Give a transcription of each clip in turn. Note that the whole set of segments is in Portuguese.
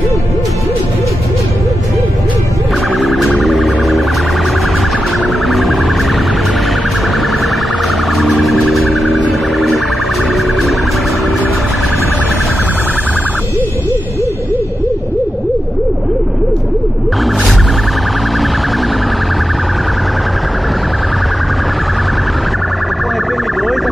you, you, you.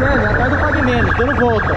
Sério, atrás do pavimento, dando volta.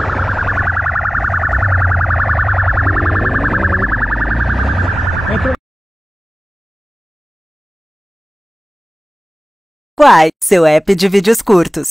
Quai, seu app de vídeos curtos.